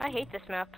I hate this map.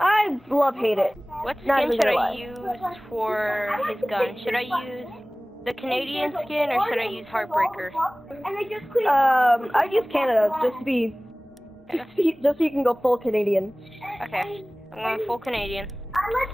I love hate it. What skin even should I lie. use for his gun? Should I use the Canadian skin or should I use Heartbreaker? Um, I use Canada just to be, just, to be, just so you can go full Canadian. Okay, I'm going full Canadian.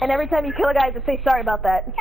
And every time you kill a guy, just say sorry about that.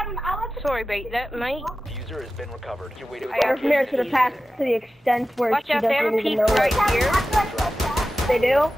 Sorry, bait. That might. Defuser has been recovered. Your way to I Or Mira to the past to the extent where Watch she out, they have doesn't a even peep know. right here They do.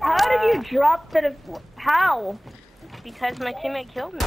How did you uh, drop the? How? because my teammate killed me.